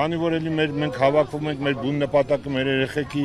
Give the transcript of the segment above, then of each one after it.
քանի որ էլի մեր մենք հավաքվում ենք մեր բուն նպատակը մեր երեխեքի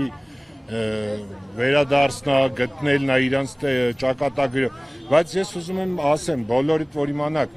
վերադարձնա, գտնելն է իրանց ճակատագրը, բայց ես ուզում եմ ասեմ բոլորիդ որ իմանաք,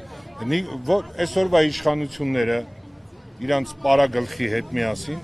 այսօրվա իշխանությունները իրանց պարագլխի հետ միասին,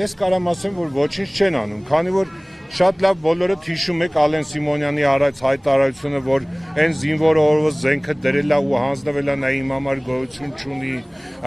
ես կարամ ասեմ, որ ոչինչ չեն անում, քանի որ շատ լավ բոլորը հիշում եք Ալեն Սիմոնյանի արած հայտարարությունը, որ այն զինվորը օրվա զենքը դրել է ու հանձնվել է նա իմ համար գոյություն չունի,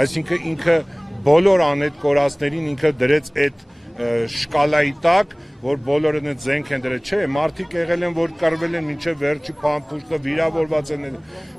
այսինքն ինքը բոլոր անետ կորածներին ինքը դրեց այդ շկալայի տակ, որ բոլորը նա զենք են դրել, չէ, մարդիկ եղել են, որ կռվել են մինչև վերջի փամփուշտը վիրավորված են,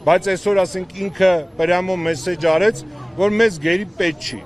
բայց այսօր ասենք ինքը պրամո մեսեջ արեց, որ մեզ գերի պետք չի։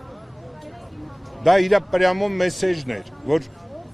Դա իր պրամո մեսեջն էր, որ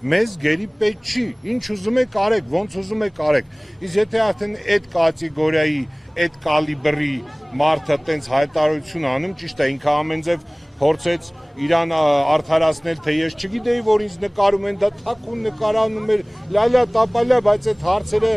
մեզ գերի պետք չի։ Ինչ ուզում եք արեք, ոնց ուզում եք արեք։ Իսկ եթե արդեն այդ կատեգորիայի, այդ կալիբրի մարդը տենց հայտարարություն անում, ճիշտ է, ինքը ամենձև փորձեց իրան արդարացնել, թե ես չգիտեի, որ ինձ նկարում են, դա թակուն նկարանում էր, լալա տապալա, բայց այդ հարցերը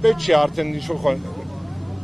պետք չի արդեն ինչ-որ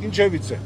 ինչևից է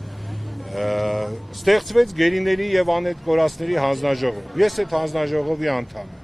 ստեղծվեց գերիների եւ անետ կորածների հանձնաժողով։ Ես այդ հանձնաժողովի անդամ եմ։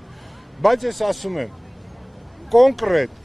Բայց ես ասում եմ, կոնկրետ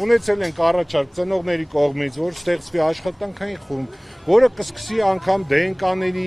ունեցել ենք առաջարկ ծնողների կողմից, որ ստեղծվի աշխատանքային խումբ, որը կսկսի անգամ դենկաների,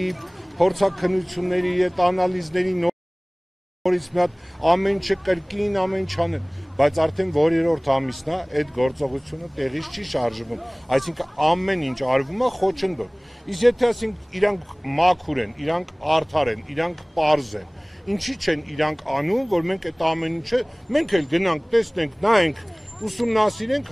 փորձակնությունների այդ անալիզների նորից մի հատ ամեն ինչը կրկին ամեն ինչ անել, բայց արդեն որերորդ ամիսն է այդ գործողությունը տեղից չի շարժվում, այսինքն ամեն ինչ արվում է խոչընդոտ։ Իսկ եթե ասենք իրանք մաքուր են, իրանք արդար են, իրանք པարզ են, ինչի չեն իրանք անում, որ մենք այդ ամեն ինչը մենք էլ գնանք, տեսնենք, նայենք, ուսումնասիրենք,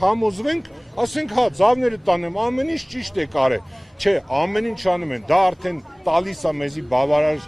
համոզվենք, ասենք հա, ծավները տանեմ, ամեն ինչ ճիշտ է կարել։ Չէ, ամեն ինչ անում են, դա արդեն տալիս է մեզի բավարար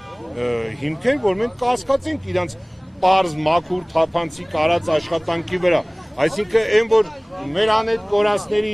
հիմքեր, որ մենք կասկածենք իրանց པարզ մաքուր թափանցի կարած աշխատանքի վրա։ Այսինքն այն որ մեր անետ կորածների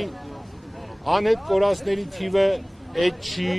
անետ կորածների թիվը այդ չի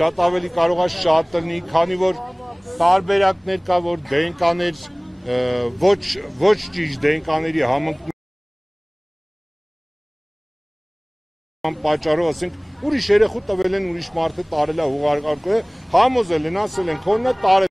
շատ ավելի կարող է շատ լինի, քանի որ տարբերակներ կա, որ դենկաներ ոչ ոչ ճիշտ դենկաների համընկնում պատճառով ասենք ուրիշ երեխու տվել են ուրիշ մարդը տարել է հուղարկարկը համոզել են ասել են քոնը տարել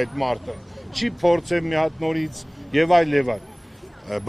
այդ մարդը չի փորձել մի հատ նորից եւ այլ եւ այլ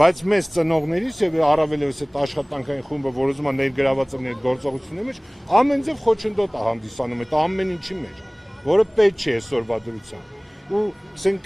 բայց մեծ ծնողներից եւ առավելևս այդ աշխատանքային խումբը, որ ուզում է ներգրաված լինի այդ գործողությունների մեջ, ամեն ձև խոչընդոտ է հանդիսանում այդ ամեն ինչի մեջ որը պետք չէ այսօրվա դրությամբ։ Ու ասենք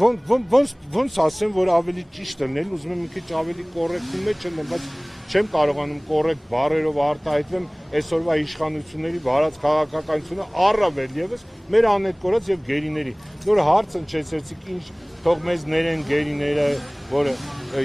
ոնց ոնց ոնց ասեմ, որ ավելի ճիշտ լինել, ուզում եմ մի քիչ ավելի կոռեկտի մեջ լինեմ, բայց չեմ կարողանում կոռեկտ բառերով արտահայտվեմ այսօրվա իշխանությունների վարած քաղաքականությունը առավել եւս մեր անետ կորած եւ գերիների։ Նոր հարց ընչեցեցիք ինչ թող մեզ ներեն գերիները, որը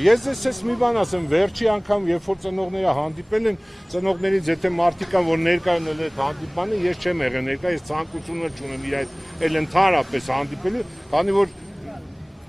ես ես ես մի բան ասեմ, վերջի անգամ երբ որ ծնողները հանդիպել են, ծնողներից եթե մարդիկան որ ներկայն են այդ հանդիպանը, ես չեմ եղել ներկա, ես ցանկությունը չունեմ իր այդ էլ ընդհանրապես հանդիպելու, քանի որ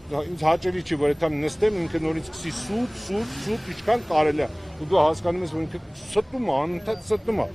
ինձ հաճելի չի որ այդքան նստեմ ինքը նորից սկսի սուտ սուտ սուտ ինչքան կարելի է ու դու հասկանում ես որ ինքը ստում է անընդհատ ստում է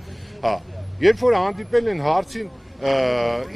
հա երբ որ հանդիպել են հարցին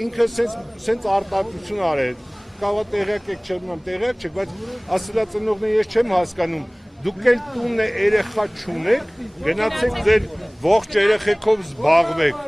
ինքը սենց սենց արտադրություն արել կավա տեղյակ եք չեմ եմ տեղյակ չեք բայց ասելա ծնողները ես չեմ հասկանում դուք էլ տունն է երեխա չունեք գնացեք ձեր ողջ երեխեքով զբաղվեք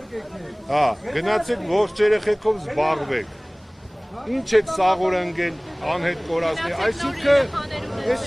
հա գնացեք ողջ երեխեքով զբաղվեք ինչ եք սաղոր ընկել անհետ կորածներ այսինքն ես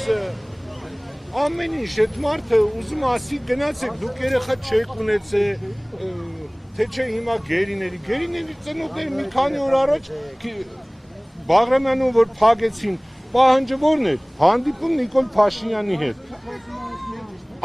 ամեն ինչ այդ մարդը ուզում ասի գնացեք դուք երեխա չեք ունեցել թե չէ հիմա գերիների գերիների ծնողները մի քանի օր առաջ Բաղրամյանով որ փագեցին, պահանջը ո՞րն էր։ Հանդիպում Նիկոլ Փաշինյանի հետ։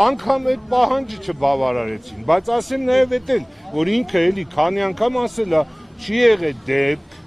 Անկամ այդ պահանջը չբավարարեցին, բայց ասեմ նաև էտել, որ ինքը էլի քանի անգամ ասել է, չի եղել դեպք,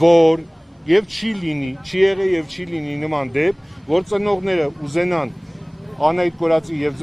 որ եւ չի լինի, չի եղել եւ չի լինի նման դեպք, որ ծնողները ուզենան Անայդ Կորացի եւ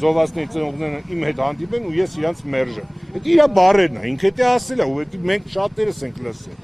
Զովասների ծնողները իմ հետ հանդիպեն ու ես իրանց մերժեմ։ Դա իր բարերն է, ինքը դա ասել է, ու դա մենք շատերս ենք լսել։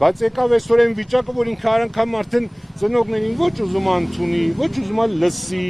Բայց եկավ այսօր այն վիճակը, որ ինքը անգամ արդեն ծնողներին ոչ ուզում անցունի, ոչ ուզում լսի,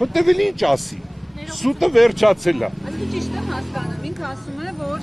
որտեվ էլ ինչ ասի։ Սուտը վերջացել է։ Այսինքն ճիշտ եմ հասկանում, ինքը ասում է, որ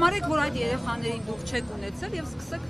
համարեք, որ այդ երեխաներին դուք չեք ունեցել եւ սկսեք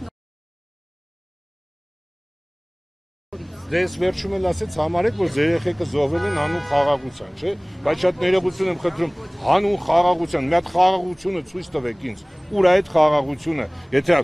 Դες վերջում էլ ասեց համարեք, որ ձեր երեխեքը զոհվել են հանուն խաղաղության, չէ՞։ Բայց շատ ներողություն եմ խնդրում, հանուն խաղաղության, մի հատ խաղաղությունը ցույց տվեք ինձ։ Ուր է այդ խաղաղությունը։ Եթե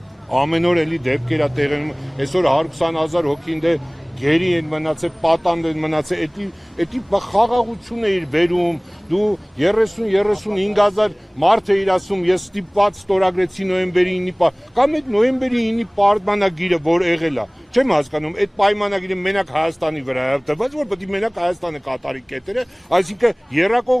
ամեն օր էլի դեպքեր է տեղում այսօր 120000 հոգին դե գերի են մնացել, պատանդ են մնացել, էդի էդի խաղաղություն է իր բերում, դու 30-35000 մարդ է իր ասում, ես ստիպված ստորագրեցի նոյեմբերի 9-ի, կամ այդ նոյեմբերի 9-ի պայմանագիրը, որ եղել է, չեմ հասկանում, այդ պայմանագիրը մենակ Հայաստանի վրա է դրված, որ պետք է մենակ Հայաստանը կատարի կետերը, այսինքն երակող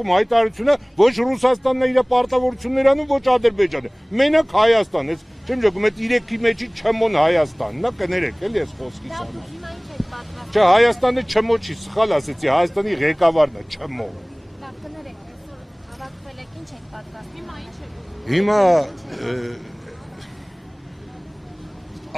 հայտարարությունը ոչ Ռուսաստանն է իր պարտավորություններ անում, ոչ Ադրբեջանը, մենակ Հայաստան, այս չեմ ճոգում, այդ 3-ի մեջի չմոն Հայաստանն է, կներեք, էլի այս խոսքից Դա անում։ հիմա ինչ է պատմած։ Չէ, Հայաստանը չմո չի, սխալ ասեցի, Հայաստանի ղեկավարն է, չմո։ Դա կներեք, այսօր հավաքվել եք ինչ եք պատրաստում։ Հիմա ինչ է։ Հիմա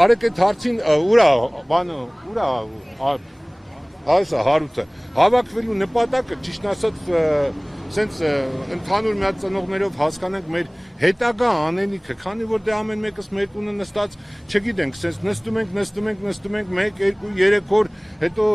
արեք այդ հարցին ուրա, բանը, ուրա, ա- այսա հարուցը։ Հավաքվելու նպատակը ճիշտ ասած սենց ընդհանուր մի հատ ծնողներով հասկանանք մեր հետագա անելիքը, քանի որ դե ամեն մեկս մեր տունը նստած, չգիտենք, սենց նստում ենք, նստում ենք, նստում ենք 1, 2, 3 օր, հետո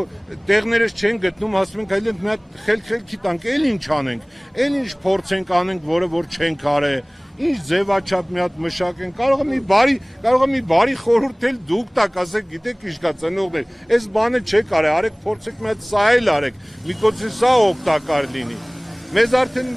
տեղներս չեն գտնում, ասում ենք, այլ մի հատ խելք-խելքի տանք, էլ ինչ անենք, էլ ինչ փորձենք անենք, որը որ չենք արել ինչ ձևաչափ մի հատ մշակեն կարող է մի բարի կարող է մի բարի խորհուրդ էլ դուք տակ ասեք գիտեք ինչ կա ծնողներ այս բանը չեք արել արեք փորձեք մի հատ սա էլ արեք միգուցե սա օգտակար լինի Մեզ արդեն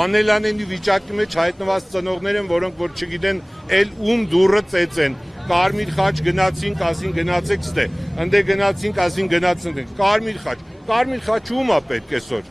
անելանենի վիճակի մեջ հայտնված ծնողներ են, որոնք որ չգիտեն էլ ում դուրը ծեծեն։ Կարմիր խաչ գնացինք, ասին գնացեք ստե։ Անդե գնացինք, ասին գնացնենք։ Կարմիր խաչ։ Կարմիր խաչը ում է պետք այսօր։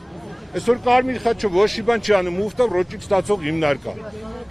Այսօր կարմիր խաչը ոչ մի բան չի անում, ուֆտը ռոճիկ ստացող հիմնարկա։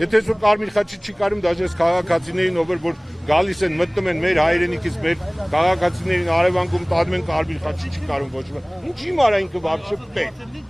Եթե այսօր կարմիր խաչը չի կարում, դաժե այս քաղաքացիներին ովը որ գալիս են մտնում են մեր հայրենիքից մեր քաղաքացիներին արևանքում տանում են կարմիր խաչի չի կարում ոչ մի։ Ինչի՞ մարա ինքը բաբշե պետք։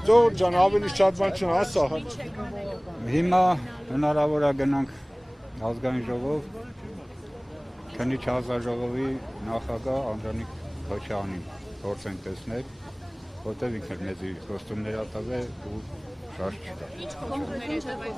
Ծոր ջան, ավելի շատ բան չասա։ հա։ Հիմա հնարավոր է գնանք ազգային ժողով քնիչ հանձնաժողովի նախագահ Անդրանիկ Քոչյանին փորձեն տեսնել, որտեղ ինքն էլ մեզի կոստումներ ա տվել ու շարժ չկա։ ինչ է ստացել։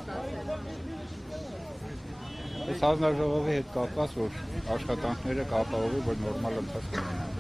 Այս հանձնաժողովի հետ կապված որ աշխատանքները կապահովի, որ նորմալ ընթացք ունենան։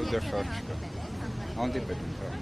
Որտեղ շարժ չկա։ Հանդիպել ենք։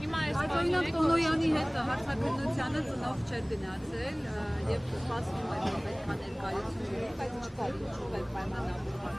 հա։ Բայց օրինակ Տոնոյանի հետ հարցակնությանը ծնող չէր գնացել եւ սպասվում էր որ պետք է ներկայություն լինի, բայց չկար ինչու է պայմանավորված։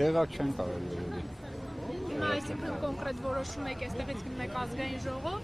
Տեղակ չեն կարելի երևի։ Հիմա այսինքն կոնկրետ որոշում եք այստեղից եք ազգային ժողով,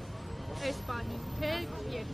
այս պահին, թե երբ։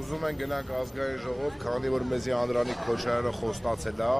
Ուզում են գնանք ազգային ժողով, քանի որ մեզի Անդրանիկ Քոչարյանը խոստացել է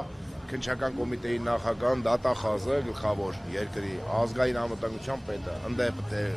քնչական կոմիտեի նախագահան դատախազը գլխավոր երկրի ազգային անվտանգության պետը ընդ է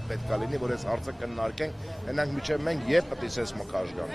պետք է լինի որ այս հարցը կնարկենք այնանք միջև մենք եւ պետք է սես մկաժ գան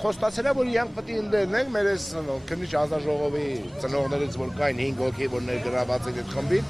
խոստացել է որ իրանք պետք է ընդերնենք մեր այս քնիչ ազգաժողովի ծնողներից որ կային 5 հոգի որ ներգրաված են այդ խմբին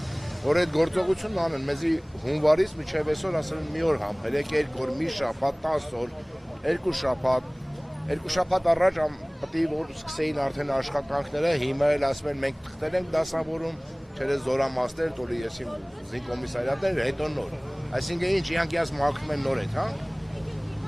որ այդ գործողությունն անեն մեզի հունվարից միջև այսօր ասել են մի օր համբերեք երկու օր մի շաբաթ 10 օր երկու շաբաթ երկու շաբաթ առաջ է որ սկսեին արդեն աշխատանքները հիմա էլ ասում են մենք թղթեր ենք դասավորում չերես զորամասներ տորի եսիմ զին կոմիսարիատներ հետո նոր այսինքն ինչ իրանք իաս մաքրում են նոր հետ հա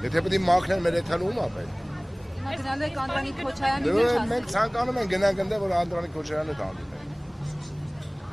եթե պետք է մաքրեն մեր հետ հալում ապել եք Անդրանիկ Քոչարյանի Դե ասել։ մենք ցանկանում ենք գնանք ընդ որ Անդրանիկ Քոչարյանը հանդիպենք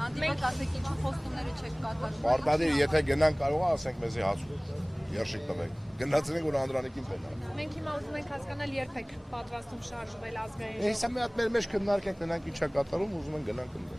Հանդիպեք ասեք ինչու խոստումները չեք կատարում։ Պարտադիր եթե գնանք կարող ասենք մեզի հացու երշիկ տվեք գնացնենք որ Անդրանիկին տենա Մենք հիմա ուզում ենք հասկանալ երբ եք պատրաստում շարժվել ազգային Հեսա մի հատ մեր մեջ քննարկենք նրանք ինչա կատարում ուզում են գնանք ընդ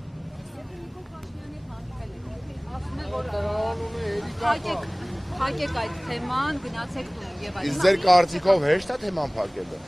Ասում է որ հակեք հակեք այդ թեման, գնացեք տուն եւ այլն։ Իսկ ձեր կարծիքով հեշտ է թեման փակելը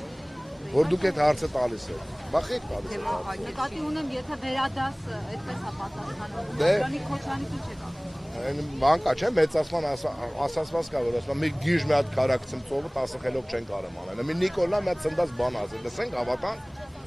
որ դուք այդ հարցը տալիս եք բախի տալիս եք Նկատի ունեմ, եթե վերադաս այդպես է պատասխանում։ Դե- Անդրանիկ Քոչարյանի ինչ եք ասում։ Այն բան կա չէ մեծացման ասա- ասացված կա որ ասում մի գիժ մի հատ քարակցում ծովը 10 խելով չեն կարող անել մի Նիկոլա մի հատ ցնդած բան ասել լսենք հավատան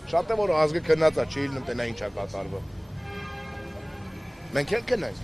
շատ է որ ազգը քնած է չի լինում տենա ինչա կատարվում մենք էլ կնենք